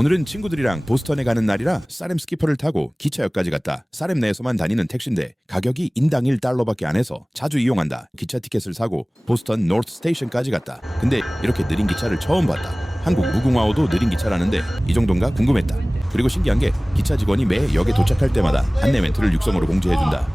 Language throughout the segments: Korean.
오늘은 친구들이랑 보스턴에 가는 날이라 사렘 스키퍼를 타고 기차역까지 갔다. 사렘 내에서만 다니는 택시인데 가격이 인당 1달러밖에 안 해서 자주 이용한다. 기차 티켓을 사고 보스턴 노스 스테이션까지 갔다. 근데 이렇게 느린 기차를 처음 봤다. 한국 무궁화호도 느린 기차라는데 이 정도인가 궁금했다. 그리고 신기한 게 기차 직원이 매 역에 도착할 때마다 안내 멘트를 육성으로 공지해준다.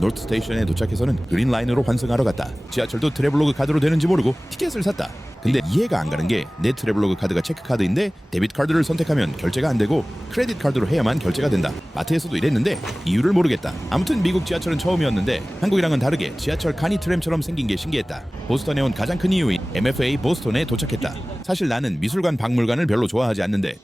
노트 스테이션에 도착해서는 그린 라인으로 환승하러 갔다. 지하철도 트래블로그 카드로 되는지 모르고 티켓을 샀다. 근데 이해가 안 가는 게 내 트래블로그 카드가 체크 카드인데 데빗 카드를 선택하면 결제가 안 되고 크레딧 카드로 해야만 결제가 된다. 마트에서도 이랬는데 이유를 모르겠다. 아무튼 미국 지하철은 처음이었는데 한국이랑은 다르게 지하철 카니 트램처럼 생긴 게 신기했다. 보스턴에 온 가장 큰 이유인 MFA 보스턴에 도착했다. 사실 나는 미술관 박물관을 별로 좋아하지 않는데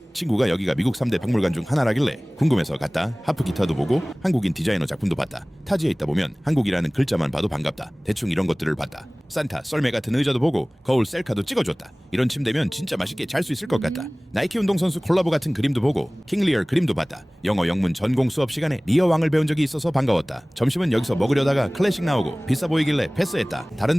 친구가 여기가 미국 3대 박물관 중 하나라길래 궁금해서 갔다. 하프 기타도 보고 한국인 디자이너 작품도 봤다. 타지에 있다 보면 한국이라는 글자만 봐도 반갑다. 대충 이런 것들을 봤다. 산타, 썰매 같은 의자도 보고 거울 셀카도 찍어줬다. 이런 침대면 진짜 맛있게 잘 수 있을 것 같다. 나이키 운동선수 콜라보 같은 그림도 보고 킹리얼 그림도 봤다. 영어 영문 전공 수업 시간에 리어 왕을 배운 적이 있어서 반가웠다. 점심은 여기서 먹으려다가 클래식 나오고 비싸 보이길래 패스했다. 다른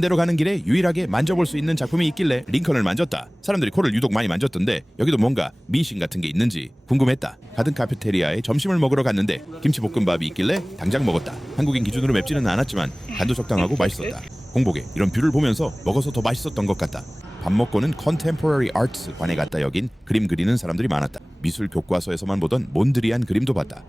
데로 가는 길에 유일하게 만져볼 수 있는 작품이 있길래 링컨을 만졌다. 사람들이 코를 유독 많이 만졌던데 여기도 뭔가 미신 같은 게 있는지 궁금했다. 가든 카페테리아에 점심을 먹으러 갔는데 김치볶음밥이 있길래 당장 먹었다. 한국인 기준으로 맵지는 않았지만 간도 적당하고 맛있었다. 공복에 이런 뷰를 보면서 먹어서 더 맛있었던 것 같다. 밥 먹고는 컨템포러리 아트스 관에 갔다 여긴 그림 그리는 사람들이 많았다. 미술 교과서에서만 보던 몬드리안 그림도 봤다.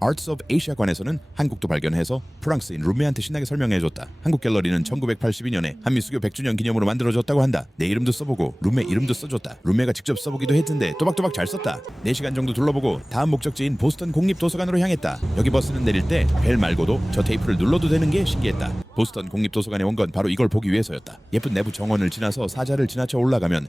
아트스 오브 에이시아 관에서는 한국도 발견해서 프랑스인 룸메한테 신나게 설명해줬다. 한국 갤러리는 1982년에 한미수교 100주년 기념으로 만들어졌다고 한다. 내 이름도 써보고 룸메 이름도 써줬다. 룸메가 직접 써보기도 했는데 또박또박 잘 썼다. 4시간 정도 둘러보고 다음 목적지인 보스턴 국립도서관으로 향했다. 여기 버스는 내릴 때 벨 말고도 저 테이프를 눌러도 되는 게 신기했다. 보스턴 국립도서관에 온 건 바로 이걸 보기 위해서였다. 예쁜 내부 정원을 지나서 사자를 지나쳐 올라가면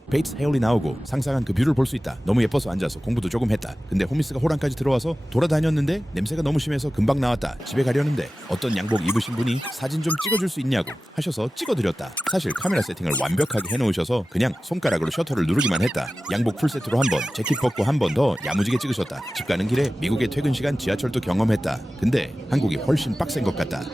베이츠 헤일이 나오고 상상한 그 뷰를 볼 수 있다. 너무 예뻐서 앉아서 공부도 조금 했다. 근데 호미스가 호랑까지 들어와서 돌아다녔는데 냄새가 너무 심해서 금방 나왔다. 집에 가려는데 어떤 양복 입으신 분이 사진 좀 찍어줄 수 있냐고 하셔서 찍어드렸다. 사실 카메라 세팅을 완벽하게 해놓으셔서 그냥 손가락으로 셔터를 누르기만 했다. 양복 풀세트로 한 번, 재킷 벗고 한 번 더 야무지게 찍으셨다. 집 가는 길에 미국의 퇴근 시간 지하철도 경험했다. 근데 한국이 훨씬 빡센 것 같다.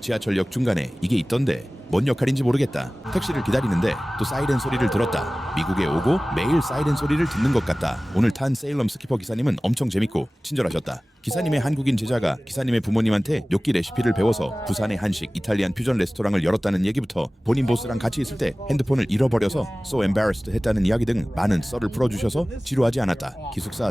지하철역 중간에 이게 있던데 뭔 역할인지 모르겠다. 택시를 기다리는데 또 사이렌 소리를 들었다. 미국에 오고 매일 사이렌 소리를 듣는 것 같다. 오늘 탄 세일럼 스키퍼 기사님은 엄청 재밌고 친절하셨다. 기사님의 한국인 제자가 기사님의 부모님한테 뇨끼 레시피를 배워서 부산의 한식 이탈리안 퓨전 레스토랑을 열었다는 얘기부터 본인 보스랑 같이 있을 때 핸드폰을 잃어버려서 so embarrassed 했다는 이야기 등 많은 썰을 풀어주셔서 지루하지 않았다. 기숙사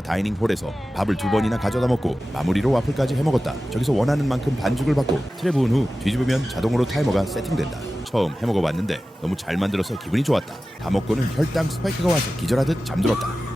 다이닝 홀에서 밥을 두 번이나 가져다 먹고 마무리로 와플까지 해먹었다. 저기서 원하는 만큼 반죽을 받고 부은 후 뒤집으면 자동으로 타이머가 세팅된다. 처음 해먹어봤는데 너무 잘 만들어서 기분이 좋았다. 다 먹고는 혈당 스파이크가 와서 기절하듯 잠들었다.